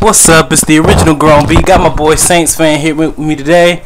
What's up? It's the original Grown B. Got my boy Saintzfan here with me today,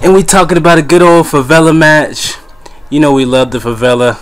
and we talking about a good old favela match. You know we love the favela.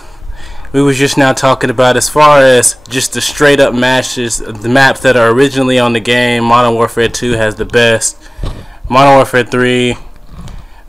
We was just now talking about as far as just the straight up matches, the maps that are originally on the game. Modern Warfare 2 has the best. Modern Warfare 3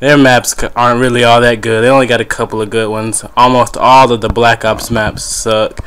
their maps aren't really all that good. They only got a couple of good ones. Almost all of the Black Ops maps suck.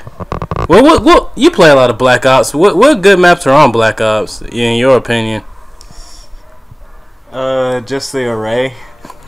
Well, what, what you play a lot of Black Ops. What what good maps are on Black Ops in your opinion? Uh, just the array.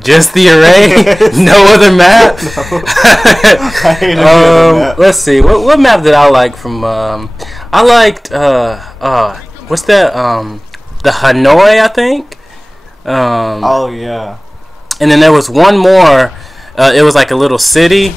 Just the array? no other map? no. um, let's see. What what map did I like from um I liked uh uh what's that um the Hanoi, I think. Um Oh yeah and then there was one more. Uh, it was like a little city,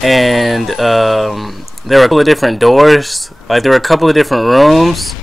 and um, there were a couple of different doors. Like there were a couple of different rooms.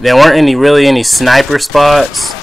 There weren't any really any sniper spots.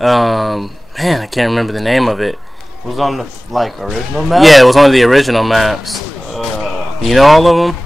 Um, man, I can't remember the name of it. Was on the like original map. Yeah, it was one of the original maps. Uh, you know all of them.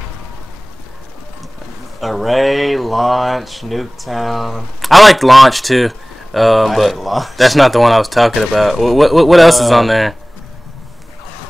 Array, Launch, Nuketown. I liked Launch too. Uh, but that's not the one I was talking about. What what, what else uh, is on uh, there?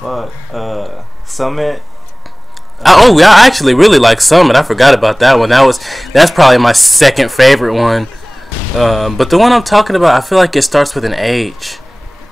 What uh, Summit. Uh, oh, yeah, I actually really like Summit. I forgot about that one. That was that's probably my second favorite one. Um, but the one I'm talking about, I feel like it starts with an H.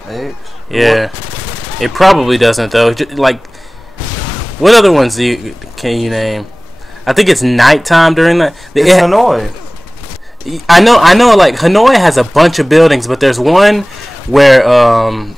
H. Yeah. What? It probably doesn't though. Just, like, what other ones do you can you name? I think it's nighttime during that. It's it, Hanoi. I know, I know. Like Hanoi has a bunch of buildings, but there's one where um,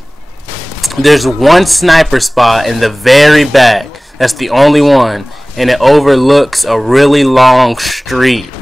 there's one sniper spot in the very back. That's the only one, and it overlooks a really long street.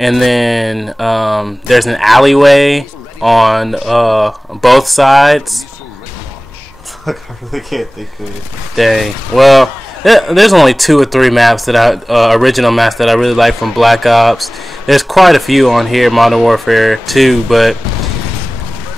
And then um, there's an alleyway on uh, both sides. Fuck, I really can't think of it. Dang. Well, there's only two or three maps that I uh, original maps that I really like from Black Ops. There's quite a few on here, Modern Warfare 2, but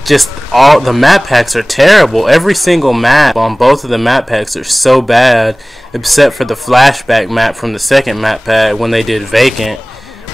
just all the map packs are terrible. Every single map on both of the map packs are so bad, except for the flashback map from the second map pack when they did Vacant.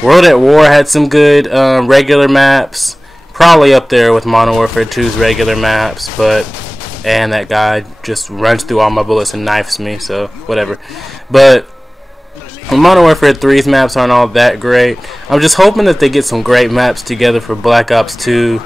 World at War had some good um, regular maps, probably up there with Modern Warfare 2's regular maps, but and that guy just runs through all my bullets and knifes me, so whatever. But Modern Warfare 3's maps aren't all that great. I'm just hoping that they get some great maps together for Black Ops 2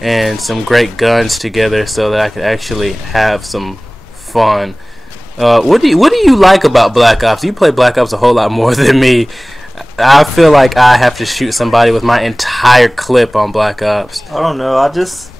and some great guns together so that I can actually have some fun. Uh, what do you What do you like about Black Ops? You play Black Ops a whole lot more than me. I feel like I have to shoot somebody with my entire clip on Black Ops. I don't know. I just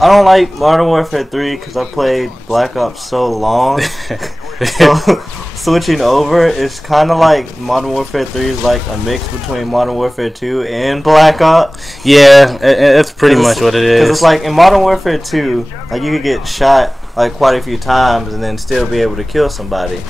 I don't like Modern Warfare 3 because I played Black Ops so long. so switching over it's kind of like Modern Warfare 3 is like a mix between Modern Warfare 2 and Black Ops. Yeah, it's pretty much what it is. Because it's like in Modern Warfare 2, like you could get shot like quite a few times and then still be able to kill somebody,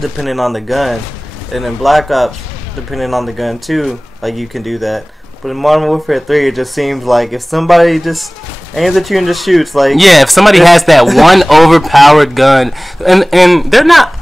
depending on the gun. And in Black Ops, depending on the gun too, like you can do that. But in Modern Warfare 3, it just seems like if somebody just at you and just shoots, like yeah, if somebody has that one overpowered gun, and and they're not.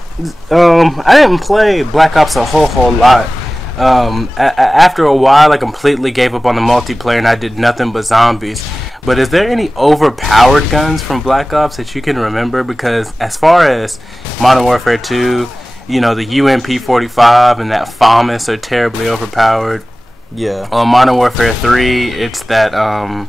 Um, I didn't play Black Ops a whole whole lot. Um, a- after a while, I completely gave up on the multiplayer and I did nothing but zombies. But is there any overpowered guns from Black Ops that you can remember? Because as far as Modern Warfare 2, you know, the UMP 45 and that FAMAS are terribly overpowered. Yeah. On Modern Warfare 3, it's that um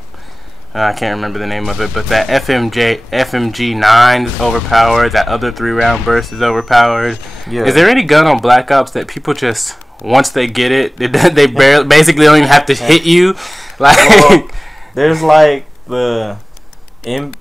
Uh, I can't remember the name of it, but that FMJ FMG nine is overpowered. That other three round burst is overpowered. Yeah. Is there any gun on Black Ops that people just once they get it, they, they barely basically don't even have to hit you? Like well, there's like the M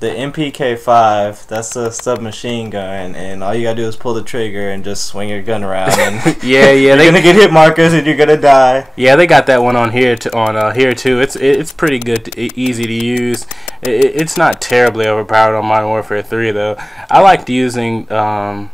the MPK5, that's a submachine gun, and all you gotta do is pull the trigger and just swing your gun around. And yeah, yeah, you're they, gonna get hit markers and you're gonna die. Yeah, they got that one on here to, on uh, here too. It's it's pretty good, to, easy to use. It, it's not terribly overpowered on Modern Warfare 3 though. I liked using. Um,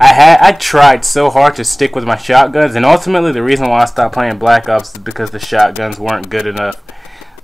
I had I tried so hard to stick with my shotguns, and ultimately the reason why I stopped playing Black Ops is because the shotguns weren't good enough.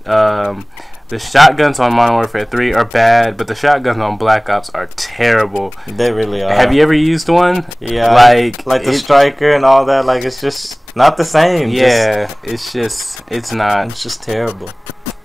Um, the shotguns on Modern Warfare 3 are bad, but the shotguns on Black Ops are terrible. They really are. Have you ever used one? Yeah. Like like the it, striker and all that. Like it's just not the same. Yeah, it's just it's not. It's just terrible.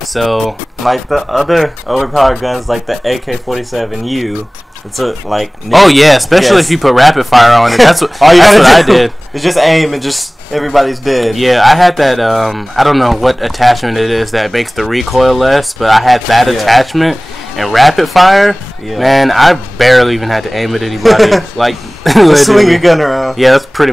So like the other overpowered guns, like the AK-47U, it's a like. Oh yeah, especially yes. if you put rapid fire on it. That's what. All you that's what I did. It's just aim and just everybody's dead. Yeah, I had that. Um, I don't know what attachment it is that makes the recoil less, but I had that yeah. attachment and rapid fire. Yeah. Man, I barely even had to aim at anybody. like swing your gun around. Yeah, that's pretty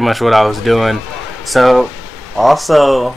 much what I was doing. So, also,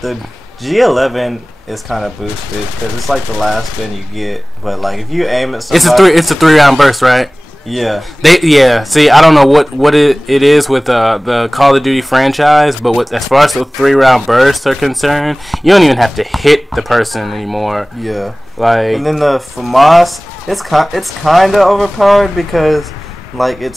the G11 is kind of boosted because it's like the last gun you get. But like if you aim at somebody, it's a three. It's a three round burst, right? Yeah. They yeah. See, I don't know what what it, it is with uh, the Call of Duty franchise, but with, as far as the three round bursts are concerned, you don't even have to hit the person anymore. Yeah. Like. And then the FAMAS, it's kind it's kind of overpowered because like it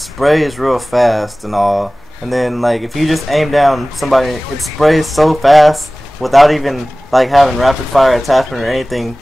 sprays real fast and all. And then like if you just aim down somebody, it sprays so fast without even like having rapid fire attachment or anything.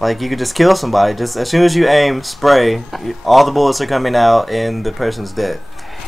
Like you could just kill somebody. Just as soon as you aim, spray, all the bullets are coming out and the person's dead.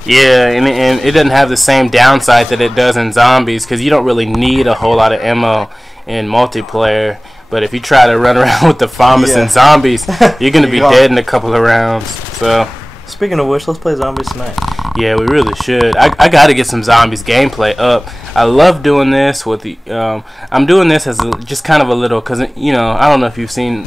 Yeah, and, and it doesn't have the same downside that it does in zombies because you don't really need a whole lot of ammo in multiplayer. But if you try to run around with the FAMAS yeah. and zombies, you're gonna be dead in a couple of rounds. So. Speaking of which, let's play zombies tonight. Yeah, we really should. I, I got to get some zombies gameplay up. I love doing this with the. Um, I'm doing this as a, just kind of a little, cause you know I don't know if you've seen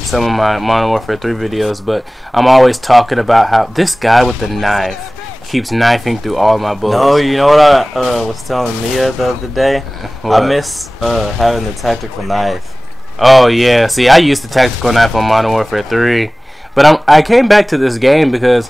some of my Modern Warfare 3 videos, but I'm always talking about how this guy with the knife keeps knifing through all my bullets. No, you know what I uh, was telling Mia the other day? What? I miss uh, having the tactical knife. Oh yeah, see, I used the tactical knife on Modern Warfare 3, but I'm, I came back to this game because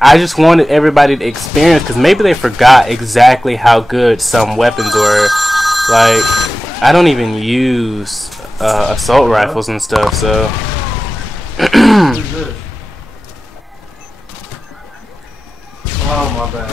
I just wanted everybody to experience because maybe they forgot exactly how good some weapons were. Like, I don't even use uh, assault rifles and stuff, so. oh, my bad,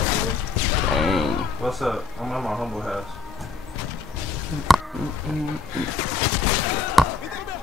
Dang. What's up? I'm at my humble house.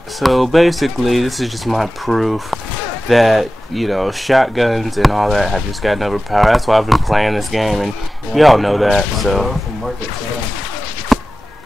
So basically, this is just my proof that you know shotguns and all that have just gotten overpowered. That's why I've been playing this game, and yeah, y'all know that. So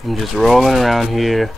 I'm just rolling around here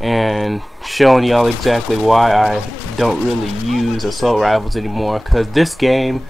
and showing y'all exactly why I don't really use assault rifles anymore. Cause this game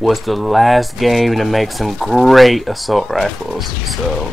was the last game to make some great assault rifles. So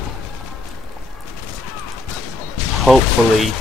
hopefully,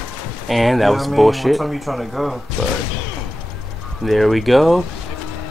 and that yeah, was I mean, bullshit. What time you trying to go? But there we go.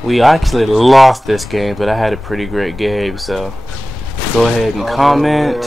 We actually lost this game, but I had a pretty great game, so go ahead and comment,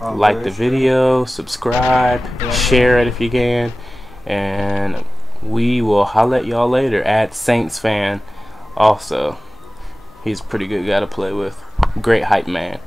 uh, like the video, subscribe, share it if you can, and we will holla at y'all later. At Saintzfan, also, he's a pretty good guy to play with. Great hype man.